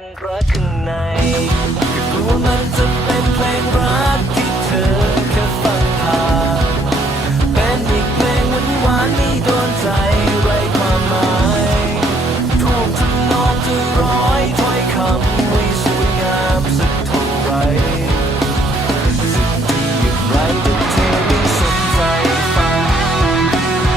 นรักข้างในก็กลัวมันจะเป็นเพลงรักที่เธอ